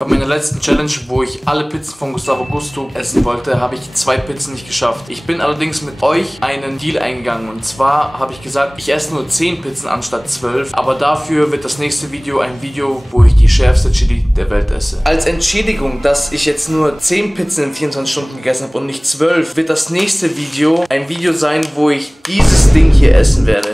Bei meiner letzten Challenge, wo ich alle Pizzen von Gustavo Gusto essen wollte, habe ich zwei Pizzen nicht geschafft. Ich bin allerdings mit euch einen Deal eingegangen und zwar habe ich gesagt, ich esse nur 10 Pizzen anstatt 12, aber dafür wird das nächste Video ein Video, wo ich die schärfste Chili der Welt esse. Als Entschädigung, dass ich jetzt nur 10 Pizzen in 24 Stunden gegessen habe und nicht 12, wird das nächste Video ein Video sein, wo ich dieses Ding hier essen werde.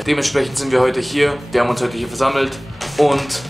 Dementsprechend sind wir heute hier, wir haben uns heute hier versammelt und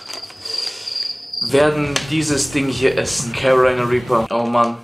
werden dieses Ding hier essen. Carolina Reaper. Oh Mann.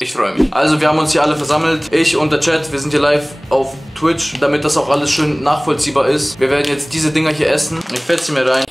Ich freue mich. Also wir haben uns hier alle versammelt. Ich und der Chat, wir sind hier live auf Twitch, damit das auch alles schön nachvollziehbar ist. Wir werden jetzt diese Dinger hier essen. Ich fetze sie mir rein.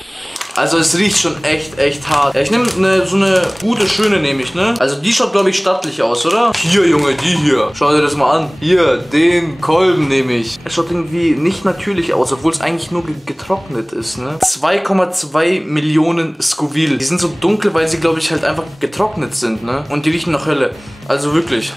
Also es riecht schon echt, echt hart. Ich nehme ne, so eine gute, schöne nehme ich, ne? Also die schaut, glaube ich, stattlich aus, oder? Hier, Junge, die hier. Schau dir das mal an. Hier, den Kolben nehme ich. Es schaut irgendwie nicht natürlich aus, obwohl es eigentlich nur getrocknet ist, ne? 2,2 Millionen Scoville. Die sind so dunkel, weil sie, glaube ich, halt einfach getrocknet sind, ne? Und die riechen nach Hölle. Also wirklich.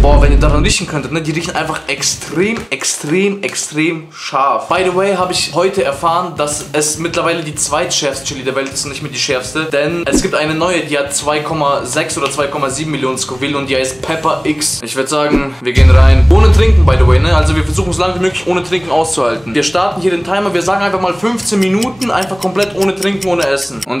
Boah, wenn ihr daran riechen könntet, ne? Die riechen einfach extrem, extrem, extrem scharf. By the way, habe ich heute erfahren, dass es mittlerweile die zweitschärfste Chili der Welt ist und nicht mehr die schärfste. Denn es gibt eine neue, die hat 2,6 oder 2,7 Millionen Scoville und die heißt Pepper X. Ich würde sagen, wir gehen rein. Ohne Trinken, by the way, ne? Also wir versuchen es lange wie möglich ohne Trinken auszuhalten. Wir starten hier den Timer. Wir sagen einfach mal 15 Minuten, einfach komplett ohne Trinken, ohne Essen. Und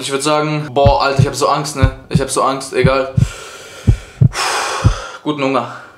ich würde sagen, boah, Alter, ich habe so Angst, ne? Ich habe so Angst, egal. Guten Hunger.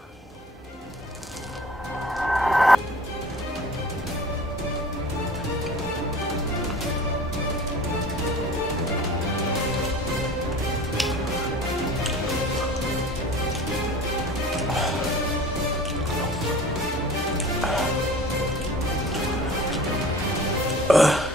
Oh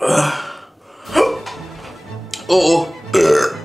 oh. Oh oh.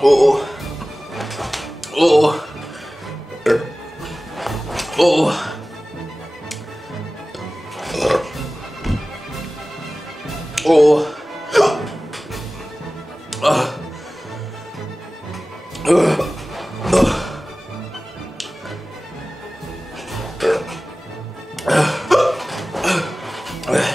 Oh oh. Oh oh. Oh.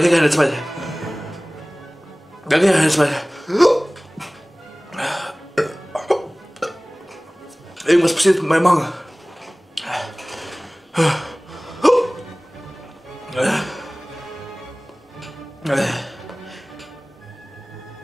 Da geht eine zweite. Da geht eine zweite. Irgendwas passiert mit meinem Magen.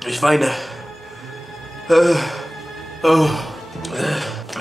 Ich weine.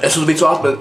Es tut weh zu atmen.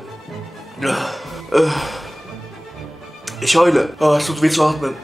Ich heule. Oh, es tut weh zu atmen.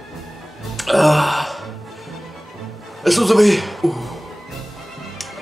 Es tut so weh. Uh.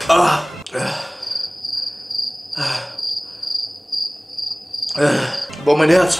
Ah. Boah, mein Herz.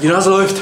Die Nase läuft.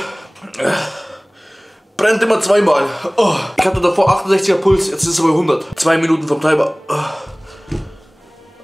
Brennt immer zweimal. Oh. Ich hatte davor 68er Puls, jetzt ist es aber 100. Zwei Minuten vom Timer.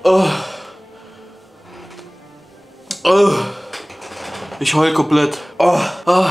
Oh. Oh. Ich heul komplett. Oh. Oh.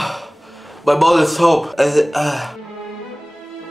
Mein Maul ist taub. Äh, äh.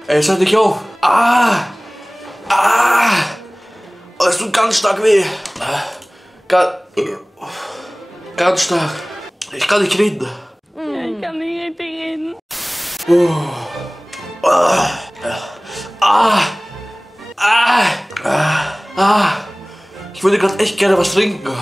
Ey, hört nicht auf. Ah! Ah! Oh, es tut ganz stark weh. Ganz, ganz stark. Ich kann nicht reden. Ja, ich kann nicht richtig reden. Ah! Ah! Ah! Ah! ah. Ich würde gerade echt gerne was trinken.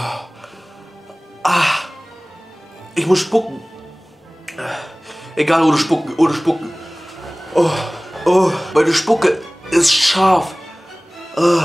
Ah! Ich muss spucken. Egal, ohne spucken, ohne spucken. Oh. Oh, meine Spucke ist scharf. Oh.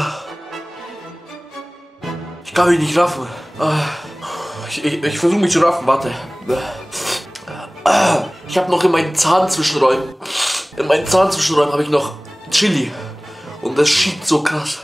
Ich kann mich nicht raffen. Oh. Ich, ich, ich versuche mich zu raffen, warte. Ich habe noch in meinen Zahnzwischenräumen, in meinen Zahnzwischenräumen habe ich noch Chili. Und das schiebt so krass.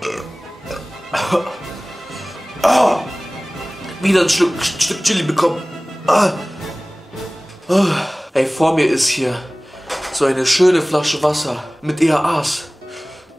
Wieder ein Stück, Stück Chili bekommen. Oh. Ey, vor mir ist hier so eine schöne Flasche Wasser mit EAAs.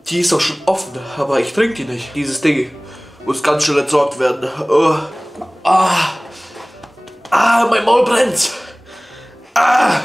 Die ist auch schon offen, aber ich trinke die nicht. Dieses Ding muss ganz schön entsorgt werden. Oh. Ah. ah, mein Maul brennt. Ah.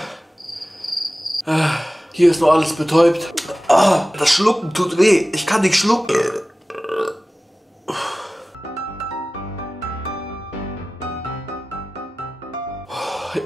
ah. Hier ist noch alles betäubt. Ah, das Schlucken tut weh. Ich kann nicht schlucken.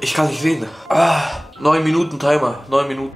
Ich kann nicht reden. Ah, neun Minuten Timer. Neun Minuten.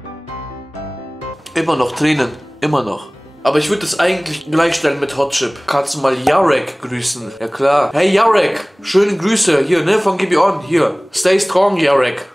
Immer noch Tränen. Immer noch. Aber ich würde es eigentlich gleichstellen mit Hot Chip. Kannst du mal Jarek grüßen? Ja klar. Hey Jarek, schöne Grüße hier, ne, von Gibi On. Hier. Stay strong, Jarek.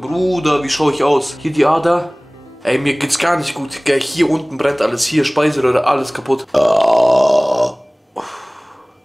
Bruder, wie schaue ich aus? Hier die Ader. Ey, mir geht's gar nicht gut. Gell, hier unten brennt alles. Hier, Speiseröhre, alles kaputt.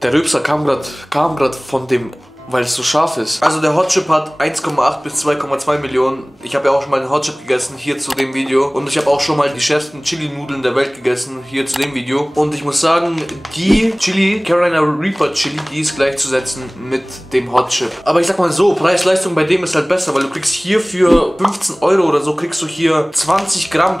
Der Rübser kam gerade kam grad von dem weil es so scharf ist. Also der Hot Chip hat 1,8 bis 2,2 Millionen. Ich habe ja auch schon mal einen Hot Chip gegessen, hier zu dem Video. Und ich habe auch schon mal die schärfsten Chili-Nudeln der Welt gegessen, hier zu dem Video. Und ich muss sagen, die Chili, Carolina Reaper Chili, die ist gleichzusetzen mit dem Hot Chip. Aber ich sag mal so, Preis-Leistung bei dem ist halt besser, weil du kriegst hier für 15 Euro oder so, kriegst du hier 20 Gramm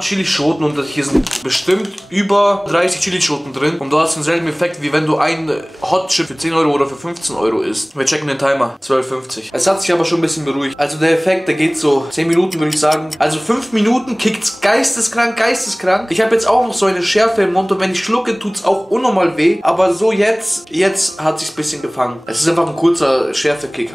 Chilischoten und hier sind bestimmt über 30 Chilischoten drin. Und du hast denselben Effekt, wie wenn du einen Hot Chip für 10 Euro oder für 15 Euro isst. Wir checken den Timer. 12,50. Es hat sich aber schon ein bisschen beruhigt. Also der Effekt, der geht so 10 Minuten, würde ich sagen. Also 5 Minuten kickt's geisteskrank, geisteskrank. Ich habe jetzt auch noch so eine Schärfe im Mund und wenn ich schlucke, tut's auch unnormal weh. Aber so jetzt, jetzt hat sich's ein bisschen gefangen. Es ist einfach ein kurzer Schärfekick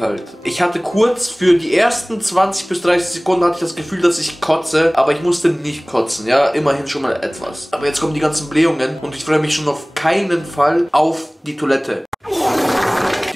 halt. Ich hatte kurz für die ersten 20 bis 30 Sekunden hatte ich das Gefühl, dass ich kotze, aber ich musste nicht kotzen. Ja, immerhin schon mal etwas. Aber jetzt kommen die ganzen Blähungen und ich freue mich schon auf keinen Fall auf die Toilette.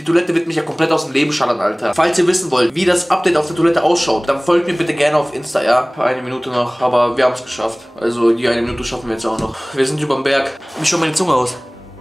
Die Toilette wird mich ja komplett aus dem Leben schallern, Alter. Falls ihr wissen wollt, wie das Update auf der Toilette ausschaut, dann folgt mir bitte gerne auf Insta, ja? Eine Minute noch, aber wir haben es geschafft. Also die eine Minute schaffen wir jetzt auch noch. Wir sind über dem Berg. Wie schaut meine Zunge aus?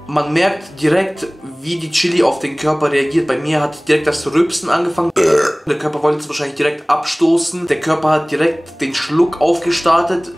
Man merkt direkt, wie die Chili auf den Körper reagiert. Bei mir hat direkt das Rübsen angefangen. Der Körper wollte es wahrscheinlich direkt abstoßen. Der Körper hat direkt den Schluck aufgestartet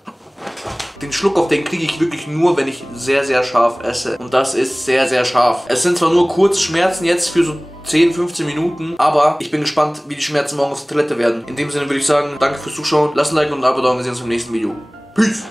den Schluck auf den kriege ich wirklich nur, wenn ich sehr, sehr scharf esse. Und das ist sehr, sehr scharf. Es sind zwar nur kurze Schmerzen jetzt für so 10, 15 Minuten. Aber ich bin gespannt, wie die Schmerzen morgen auf der Toilette werden. In dem Sinne würde ich sagen, danke fürs Zuschauen. Lasst ein Like und ein Abo da und wir sehen uns im nächsten Video. Peace!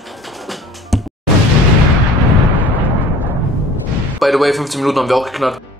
By the way, 15 Minuten haben wir auch geknackt.